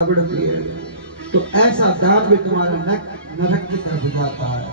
बढ़ती है। तो ऐसा दान भी तुम्हारा नक नरक की तरफ़ जाता है।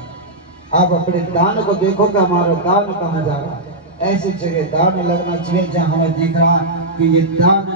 आप अपने दान को देखो कि हमारा दान कहाँ जा रहा है। ऐसी जगह दान लगना चाहिए जहाँ हमें दिख रहा कि ये दान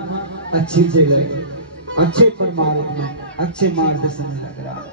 अच्छी जगह अच्छे परमार्थ में, अच्छे मार्गदर्शन में लग रहा है।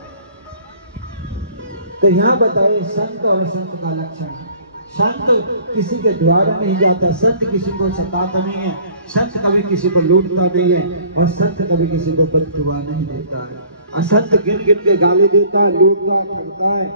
तो यहाँ बताइए संत और संत का लक्षण संत किसी के द्वारा नहीं जाता, संत किसी को सताता नहीं है, संत कभी किसी को लूटता नहीं है, और संत कभी किसी को बददुआ नहीं देता है। असंत गिन गिन के गाली देता है, लूटता करता है,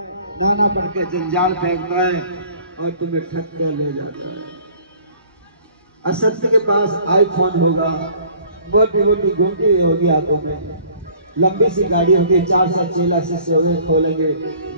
नाना पढ़ के जंजाल फेंकता है, और तुम्हें ठग कर ले जाता है। असंत के पास आईफोन होगा मोटी मोटी घूमती होगी हाथों में। लंबी सी गाड़ी होगी चार सात चेला से खोलेंगे,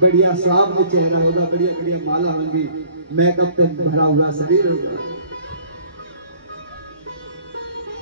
बढ़िया स्वाब में चेहरा होगा बढ़िया बढ़िया माला होगी। मेकअप पे भरा हुआ शरीर?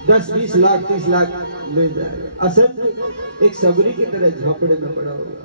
दस बीस लाख, तीस लाख ले जाएगा। असंत एक सबरी की तरह झोपड़े में पड़ा होगा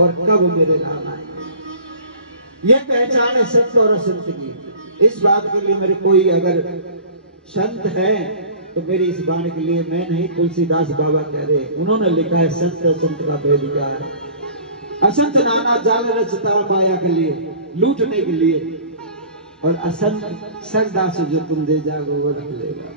और कब मेरे नाम आएँगे? ये पहचान है सत्य और असंत की। इस बात के लिए मेरे कोई अगर संत है तो मेरी इस बाणी के लिए मैं नहीं, तुलसीदास बाबा कह रहे उन्होंने लिखा है संत का भेद क्या है असंत नाना जाल रचता पाया के लिए, लूटने के लिए। और असंत सरदा से जो तुम दे जाओगे वो रख लेगा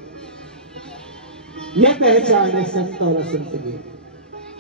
ये पहचान है संत और असंत की।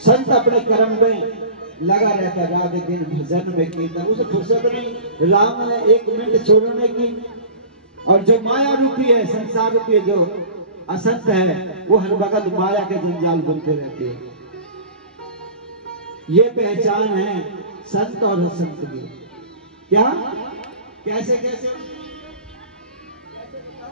संत अपने कर्म में लगा रहता रात दिन भजन में कीर्तन। उसे फुर्सत नहीं, राम ने एक मिनट छोड़ने की। और जो माया रूपी है, संसार रूपी जो असंत है, वो हर वक्त माया के जंजाल बनते रहते हैं। ये पहचान है संत और असंत की। क्या? कैसे कैसे?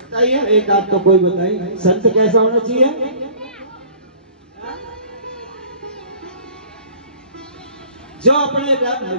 बताइए, एक आध तो कोई बताइए संत कैसा होना चाहिए? जो अपने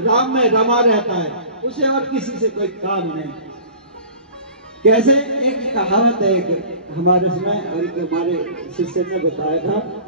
राम में रमा रहता है, उसे और किसी से कोई काम नहीं। कैसे? एक कहावत है एक, हमारे उसमें और एक हमारे शिष्य ने बताया था।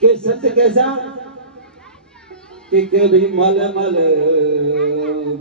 कि सत्य कैसा कि कभी मल मल,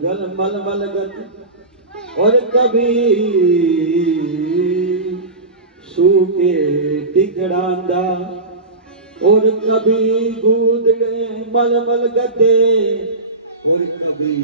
गल मल मल गल और कभी सूखे टिकड़ांदा, और कभी गूदड़े मल मल गद्दे और कभी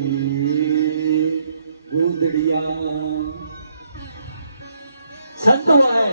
गूदड़िया। संत हुआ है,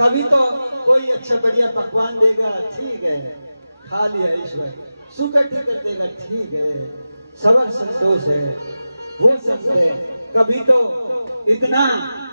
कभी तो कोई अच्छा बढ़िया पकवान देगा, ठीक है। खा लिया ईश्वर। सुकर ठिकर देगा, ठीक है। सबर संतोष है वो संत है। कभी तो इतना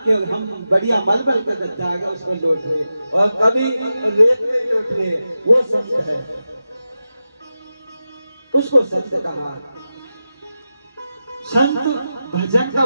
कि हम बढ़िया मल मल कर जाएगा उसको लौट रहे। और कभी रेत में लौट रहे, वो संत है। उसको संत कहा। संत भजन का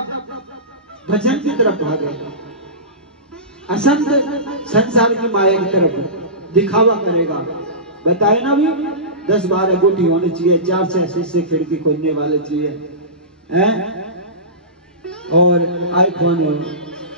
भजन की तरफ़ भागेगा असंत संसार की माया की तरफ़ दिखावा करेगा। बताए ना भी दस बारह गोटी होनी चाहिए, चार छह शीशे खिड़की खोलने वाले चाहिए। हैं? और आईफोन हो?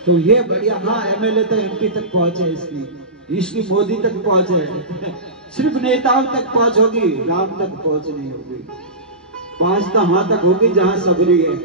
तो ये बढ़िया हाँ एमएलए तक एमपी तक पहुँचे इसकी। इसकी मोदी तक पहुँचे सिर्फ़ नेताओं तक पहुँच होगी, राम तक पहुँच नहीं होगी। पहुँच तो वहाँ तक होगी जहाँ सबरी है।